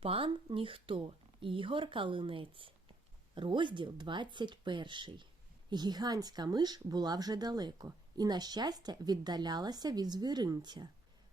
Пан ніхто Ігор Калинець. Розділ 21. Гігантська миш була вже далеко і, на щастя, віддалялася від звіринця.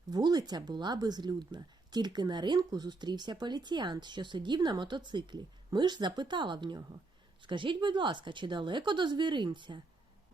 Вулиця була безлюдна, тільки на ринку зустрівся поліціянт, що сидів на мотоциклі. Миш запитала в нього Скажіть, будь ласка, чи далеко до звіринця?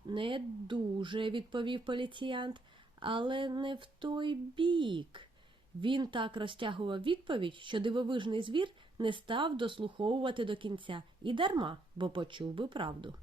Не дуже, відповів поліціянт, але не в той бік. Він так розтягував відповідь, що дивовижний звір не став дослуховувати до кінця і дарма, бо почув би правду.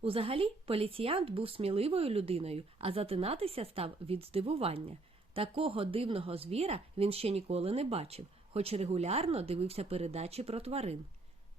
Узагалі, поліціянт був сміливою людиною, а затинатися став від здивування. Такого дивного звіра він ще ніколи не бачив, хоч регулярно дивився передачі про тварин.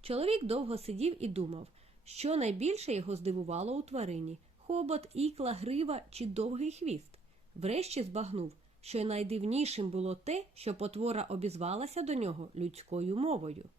Чоловік довго сидів і думав, що найбільше його здивувало у тварині хобот, ікла, грива чи довгий хвіст. Врешті збагнув, що найдивнішим було те, що потвора обізвалася до нього людською мовою.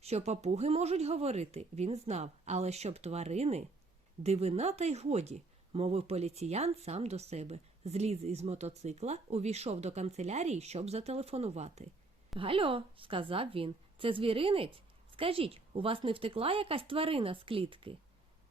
Що папуги можуть говорити, він знав, але щоб тварини. Дивина та й годі, мовив поліціян сам до себе, зліз із мотоцикла, увійшов до канцелярії, щоб зателефонувати. Гальо, сказав він, це звіринець? Скажіть, у вас не втекла якась тварина з клітки?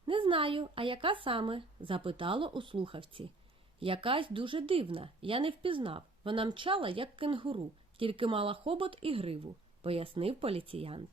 Не знаю, а яка саме? запитало у слухавці. Якась дуже дивна, я не впізнав. Вона мчала, як кенгуру, тільки мала хобот і гриву, пояснив поліціянт.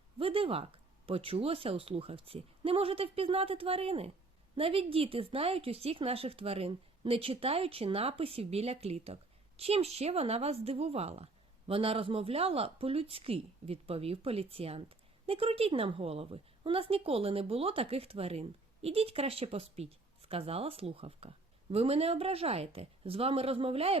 Ви дивак, почулося у слухавці. Не можете впізнати тварини? Навіть діти знають усіх наших тварин, не читаючи написів біля кліток. Чим ще вона вас здивувала? Вона розмовляла по-людськи, відповів поліціянт. Не крутіть нам голови. У нас ніколи не було таких тварин. Ідіть краще поспіть, сказала слухавка. Ви мене ображаєте. З вами розмовляє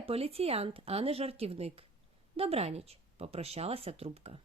поліціянт, а не жартівник. Добраніч, попрощалася трубка.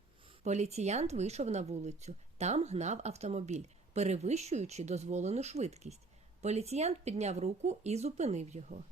Поліціянт вийшов на вулицю. Там гнав автомобіль, перевищуючи дозволену швидкість. Поліціянт підняв руку і зупинив його.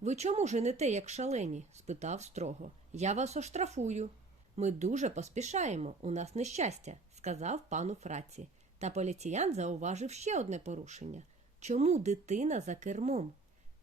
Ви чому женете, як шалені? спитав строго. Я вас оштрафую. Ми дуже поспішаємо, у нас нещастя, сказав пану Фраці. Та поліціянт зауважив ще одне порушення. Чому дитина за кермом?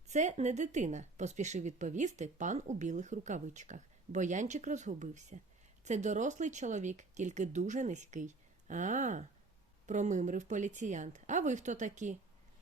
Це не дитина, поспішив відповісти пан у білих рукавичках, бо Янчик розгубився. Це дорослий чоловік, тільки дуже низький. А, промимрив поліціянт. А ви хто такі?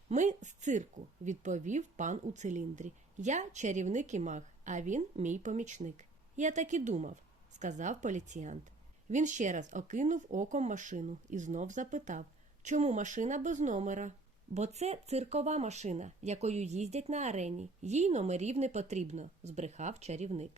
Ми з цирку, відповів пан у циліндрі. Я чарівник і маг, а він мій помічник. Я так і думав, сказав поліціянт. Він ще раз окинув оком машину і знов запитав, чому машина без номера? Бо це циркова машина, якою їздять на арені. Їй номерів не потрібно, збрехав чарівник.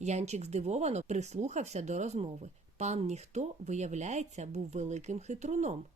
Янчик здивовано прислухався до розмови. Пан ніхто, виявляється, був великим хитруном.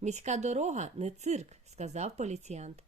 Міська дорога не цирк, сказав поліціянт.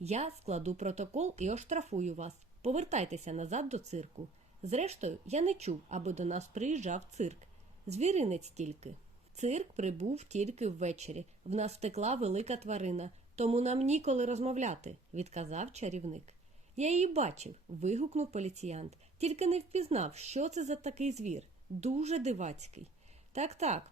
Я складу протокол і оштрафую вас. Повертайтеся назад до цирку. Зрештою, я не чув, аби до нас приїжджав цирк. Звіринець тільки. Цирк прибув тільки ввечері. В нас втекла велика тварина, тому нам ніколи розмовляти, відказав чарівник. Я її бачив, вигукнув поліціянт, тільки не впізнав, що це за такий звір. Дуже дивацький. Так, так,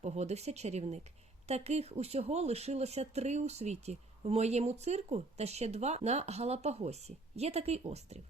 погодився чарівник. Таких усього лишилося три у світі в моєму цирку та ще два на Галапагосі. Є такий острів.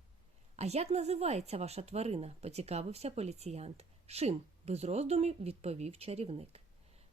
А як називається ваша тварина? поцікавився поліціянт. Шим, без роздумів відповів чарівник.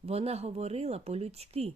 Вона говорила по-людськи,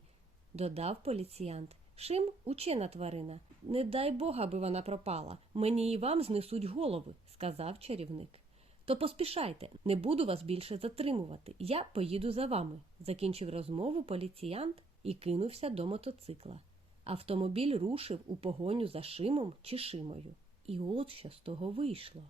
додав поліціянт. Шим учена тварина. Не дай Бога, аби вона пропала. Мені і вам знесуть голови, сказав чарівник. То поспішайте, не буду вас більше затримувати. Я поїду за вами, закінчив розмову поліціянт і кинувся до мотоцикла. Автомобіль рушив у погоню за Шимом чи Шимою. І от що з того вийшло.